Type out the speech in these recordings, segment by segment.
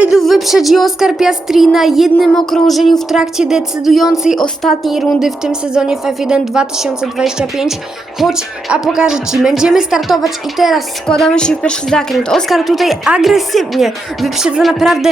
bolidów wyprzedzi Oscar Piastri na jednym okrążeniu w trakcie decydującej ostatniej rundy w tym sezonie w F1 2025. Chodź, a pokażę Ci. Będziemy startować i teraz składamy się w pierwszy zakręt. Oscar tutaj agresywnie wyprzedza naprawdę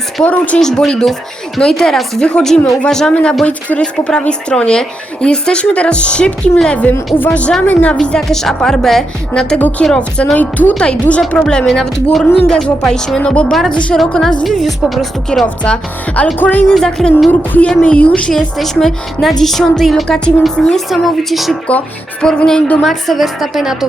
sporą część bolidów. No i teraz wychodzimy, uważamy na bolid, który jest po prawej stronie. Jesteśmy teraz szybkim lewym, uważamy na Visa Cash Up RB, na tego kierowcę. No i tutaj duże problemy, nawet warninga złapaliśmy, no bo bardzo szeroko nas wywiózł po prostu kierowca. Ale kolejny zakręt nurkujemy już jesteśmy na dziesiątej lokacie, więc niesamowicie szybko w porównaniu do Maxa Verstappena to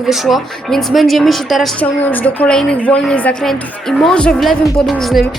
wyszło, więc będziemy się teraz ciągnąć do kolejnych wolnych zakrętów i może w lewym podłużnym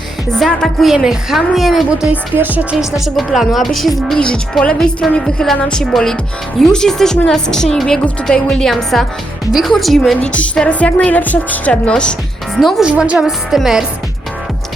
zaatakujemy, hamujemy, bo to jest pierwsza część naszego planu, aby się zbliżyć. Po lewej stronie wychyla nam się bolid. Już jesteśmy na skrzyni biegów tutaj Williamsa. Wychodzimy, liczy się teraz jak najlepsza przyczepność. Znowuż włączamy system ERS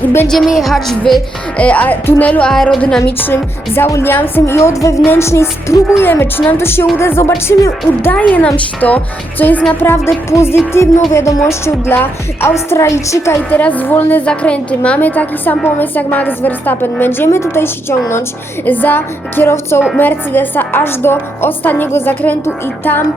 będziemy jechać w e, tunelu aerodynamicznym za Williamsem i od wewnętrznej spróbujemy, czy nam to się uda, zobaczymy, udaje nam się to, co jest naprawdę pozytywną wiadomością dla Australijczyka. I teraz wolne zakręty. Mamy taki sam pomysł jak Max Verstappen, będziemy tutaj się ciągnąć za kierowcą Mercedesa aż do ostatniego zakrętu i tam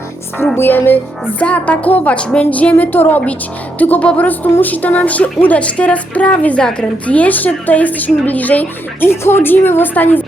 spróbujemy zaatakować, będziemy to robić, tylko po prostu musi to nam się udać, teraz prawy zakręt, jeszcze tutaj jesteśmy bliżej i wchodzimy w ostatni